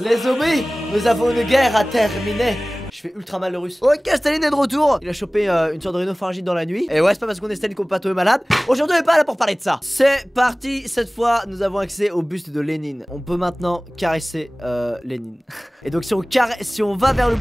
Les zombies, nous avons une guerre à terminer. Je fais ultra mal le russe. Ok, Staline est de retour. Il a chopé euh, une sorte de rhinopharyngite dans la nuit. Et ouais, c'est pas parce qu'on est Staline qu'on peut pas malade. Aujourd'hui, on est pas là pour parler de ça. C'est parti. Cette fois, nous avons accès au buste de Lénine. On peut maintenant caresser euh, Lénine. Et donc, si on, si on va vers le.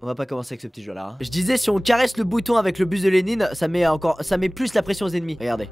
On va pas commencer avec ce petit jeu là. hein. Je disais, si on caresse le bouton avec le buste de Lénine, ça met encore, ça met plus la pression aux ennemis. Regardez.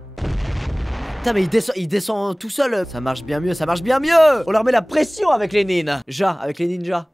Putain mais il descend, il descend tout seul. Ça marche bien mieux, ça marche bien mieux. On leur met la pression avec les ninjas Ja, avec les ninjas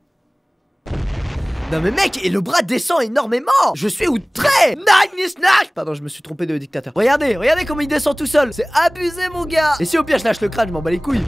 non mais mec, et le bras descend énormément. Je suis outré Nine snack Pardon, je me suis trompé de dictateur. Regardez, regardez comment il descend tout seul. C'est abusé mon gars. Et si au pire je lâche le crâne, je m'en bats les couilles.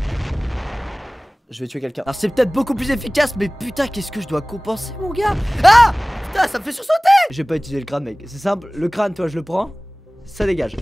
Je vais tuer quelqu'un. Alors c'est peut-être beaucoup plus efficace, mais putain, qu'est-ce que je dois compenser, mon gars? Ah! Putain, ça me fait sursauter! Je vais pas utiliser le crâne, mec. C'est simple, le crâne, toi, je le prends, ça dégage.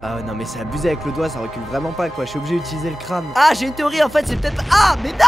Ah non mais c'est abusé avec le doigt, ça recule vraiment pas quoi, je suis obligé d'utiliser le crâne. Ah j'ai une théorie en fait, c'est peut-être... Ah mais non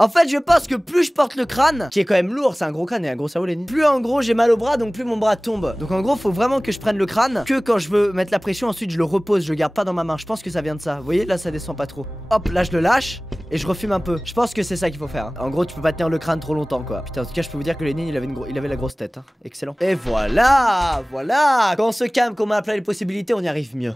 En fait je pense que plus je porte le crâne, qui est quand même lourd, c'est un gros crâne et un gros cerveau Lénine, plus en gros j'ai mal au bras donc plus mon bras tombe. Donc en gros faut vraiment que je prenne le crâne, que quand je veux mettre la pression ensuite je le repose, je le garde pas dans ma main, je pense que ça vient de ça. Vous voyez là ça descend pas trop. Hop là je le lâche et je refume un peu. Je pense que c'est ça qu'il faut faire. hein. En gros tu peux pas tenir le crâne trop longtemps quoi. Putain en tout cas je peux vous dire que Lénine il avait, une il avait la grosse tête. hein. Excellent. Et voilà, voilà Quand on se calme, qu'on a plein les possibilités, on y arrive mieux.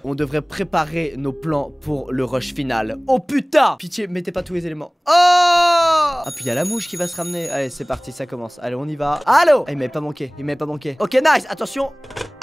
On devrait préparer nos plans pour le rush final. Oh putain Pitié, mettez pas tous les éléments. Oh Ah puis il y a la mouche qui va se ramener. Allez, c'est parti, ça commence. Allez, on y va. Allô Ah, Il m'avait pas manqué, il m'avait pas manqué. Ok, nice, attention.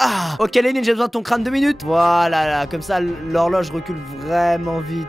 Ah Ok, Lénine, j'ai besoin de ton crâne deux minutes. Voilà, là, comme ça, l'horloge recule vraiment vite.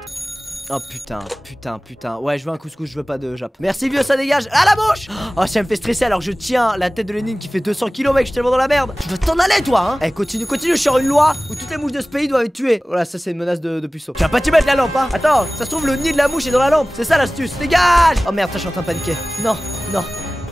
Oh putain, putain, putain. Ouais, je veux un couscous, je veux pas de jap. Merci vieux, ça dégage. Ah la bouche Oh, ça me fait stresser alors je tiens la tête de Lénine qui fait 200 kilos, mec. Je suis tellement dans la merde. Tu dois t'en aller, toi, hein. Eh, continue, continue. Je sors une loi où toutes les mouches de ce pays doivent être tuées. Voilà, ça c'est une menace de, puceau. Tu vas pas t'y mettre la lampe, hein. Attends, ça se trouve, le nid de la mouche est dans la lampe. C'est ça l'astuce. Dégage Oh merde, ça, je suis en train de paniquer. Non, non.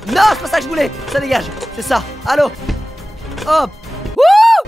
Non, c'est pas ça que je voulais. Ça dégage. C'est ça. Allô? Hop Wouh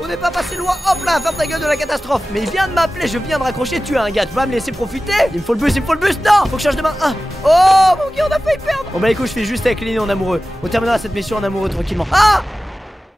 On n'est pas passé loin, hop là, ferme ta gueule de la catastrophe. Mais il vient de m'appeler, je viens de raccrocher, tu es un gars, tu vas me laisser profiter. Il me faut le bus, il me faut le bus, non Faut que je change de main, ah Oh mon gars, on a failli perdre. Bon bah écoute, je fais juste avec Lénine en amoureux. On terminera cette mission en amoureux tranquillement. Ah!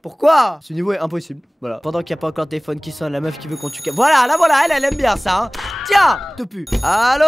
Pourquoi? Ce niveau est impossible. Voilà. Pendant qu'il n'y a pas encore de téléphone qui sonne, la meuf qui veut qu'on tue. Voilà, là voilà, elle, elle aime bien ça. Hein. Tiens, te pue. Allô?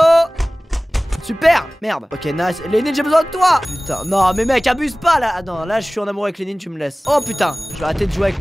Super Merde. Ok nice. Lénine j'ai besoin de toi. Putain. Non mais mec abuse pas là. Ah non là je suis en amour avec Lénine tu me laisses. Oh putain. Je vais arrêter de jouer avec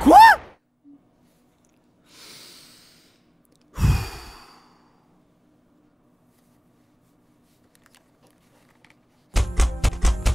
Quoi?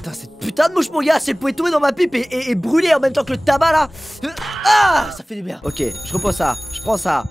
Putain cette putain de mouche mon gars Si elle pouvait tomber dans ma pipe et, brûler en même temps que le tabac là Euh, Ah Ça fait du bien Ok je repose ça Je prends ça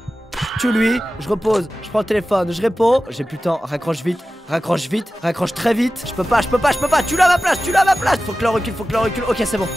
tue lui, je repose, je prends le téléphone, je réponds, j'ai plus le temps, raccroche vite, raccroche vite, raccroche très vite, je peux pas, je peux pas, je peux pas, tu l'as à ma place, tu l'as à ma place, faut que l'on recule, faut que l'on recule, ok c'est bon.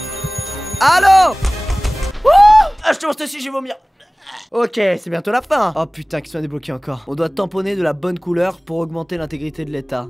Allô? Ah je te montre si je vais vomir. Ok, c'est bientôt la fin. Oh putain, qui sont débloqués encore. On doit tamponner de la bonne couleur pour augmenter l'intégrité de l'état.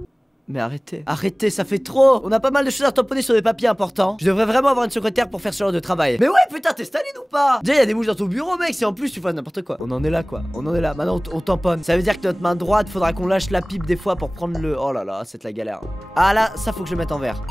Mais arrêtez, arrêtez, ça fait trop. On a pas mal de choses à tamponner sur des papiers importants. Je devrais vraiment avoir une secrétaire pour faire ce genre de travail. Mais ouais putain t'es Staline ou pas? Déjà y a des mouches dans ton bureau mec. Si en plus tu fais n'importe quoi. On en est là quoi. On en est là. Maintenant on, on tamponne. Ça veut dire que notre main droite faudra qu'on lâche la pipe des fois pour prendre le Oh là là c'est la galère. Ah là ça faut que je le mette en vert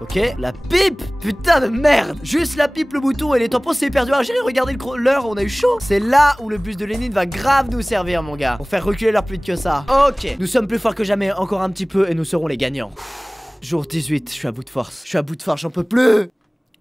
Ok, la pipe Putain de merde Juste la pipe, le bouton et les tampons c'est hyper dur. Regardez le chro- l'heure, on a eu chaud. C'est là où le bus de Lénine va grave nous servir mon gars. Pour faire reculer l'heure plus vite que ça Ok. Nous sommes plus forts que jamais, encore un petit peu et nous serons les gagnants. Jour 18, je suis à bout de force. Je suis à bout de force, j'en peux plus.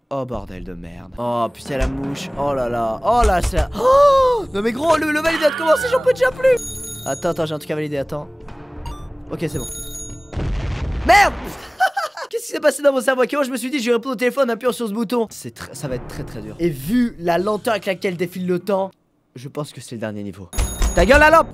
Oh bordel de merde. Oh putain la mouche. Oh là là. Oh là la- Oh Non mais gros le level il vient de j'en peux déjà plus. Attends attends j'ai un truc à valider attends. Ok c'est bon. Merde Qu'est-ce qui s'est passé dans mon cerveau Ok, moi je me suis dit je vais répondre au téléphone en appuyant sur ce bouton. C'est ça va être très très dur. Et vu la lenteur avec laquelle défile le temps Je pense que c'est le dernier niveau. Ta gueule la lampe!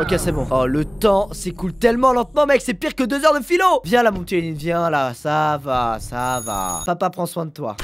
Ok c'est bon. Oh le temps s'écoule tellement lentement mec C'est pire que deux heures de philo! Viens là mon petit Lénine viens là Ça va ça va. Papa prend soin de toi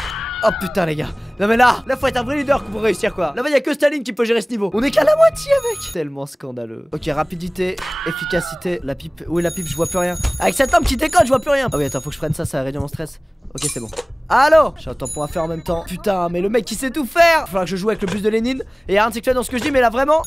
Oh putain les gars. Non mais là Là faut être un vrai leader pour réussir quoi. Là-bas y a que Staline qui peut gérer ce niveau. On est qu'à la moitié mec. Tellement scandaleux. Ok rapidité Efficacité. La pipe Où est la pipe? Je vois plus rien. Avec cette lampe qui déconne je vois plus rien. Ah oui attends faut que je prenne ça Ça va réduire mon stress. Ok c'est bon. Allô? J'ai un tampon à faire en même temps. Putain mais le mec il sait tout faire. Faudra que je joue avec le bus de Lénine. Et y a un sexuel dans ce que je dis mais là vraiment.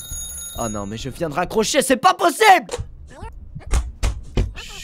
Oh non mais je viens de raccrocher C'est pas possible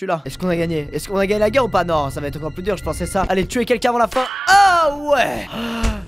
je suis là. Est-ce qu'on a gagné? Est-ce qu'on a gagné la guerre ou pas? Non, ça va être encore plus dur, je pensais ça. Allez, tuer quelqu'un avant la fin. Ah ouais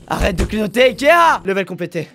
Arrête de clignoter, Ikea Level complété.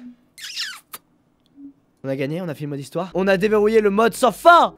On a gagné, on a fait le mode histoire. On a déverrouillé le mode sans fin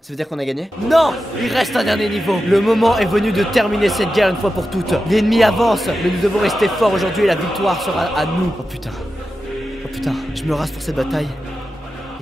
Ça veut dire qu'on a gagné? Non Il reste un dernier niveau Le moment est venu de terminer cette guerre une fois pour toutes. L'ennemi avance, mais nous devons rester forts aujourd'hui et la victoire sera à nous. Oh putain. Oh putain, je me rase pour cette bataille.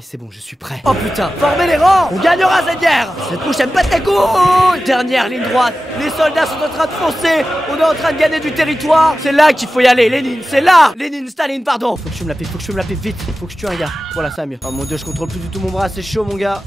C'est bon, je suis prêt. Oh putain, formez les rangs On gagnera cette guerre Cette bouche elle me pète les couilles Dernière ligne droite, les soldats sont en train de foncer On est en train de gagner du territoire C'est là qu'il faut y aller, Lénine, c'est là Lénine, Staline, pardon Faut que je me la faut que je me la vite Faut que je tue un gars. Voilà, ça va mieux. Oh mon dieu, je contrôle plus du tout mon bras, c'est chaud mon gars.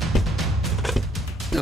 Ah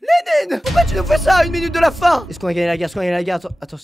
Lénine Pourquoi tu nous fais ça à une minute de la fin? Est-ce qu'on a gagné la guerre? Est-ce qu'on a gagné la guerre? Attends, attends,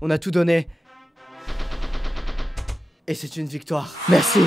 on a tout donné. Et c'est une victoire. Merci.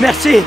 Merci.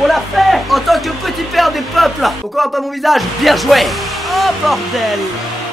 On l'a fait En tant que petit père des peuples. Pourquoi pas mon visage Bien joué? Oh bordel.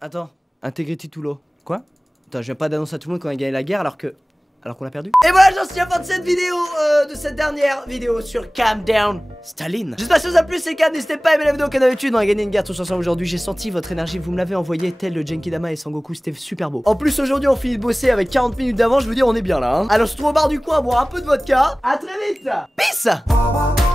Attends, Integrity Toulo. Quoi? Attends, je viens pas d'annoncer à tout le monde qu'on a gagné la guerre alors que... Alors qu'on l'a perdu. Et voilà, j'en suis à la fin de cette vidéo, euh, de cette dernière vidéo sur Calm Down. Staline. J'espère que ça vous a plu, c'est cas, n'hésitez pas à aimer la vidéo comme d'habitude, on a gagné une guerre tous ensemble aujourd'hui, j'ai senti votre énergie, vous me l'avez envoyé tel le Genkidama et Sangoku, c'était super beau. En plus aujourd'hui on finit de bosser avec 40 minutes d'avance, je vous dis on est bien là hein. Alors je se trouve au bar du coin à boire un peu de vodka, à très vite. Peace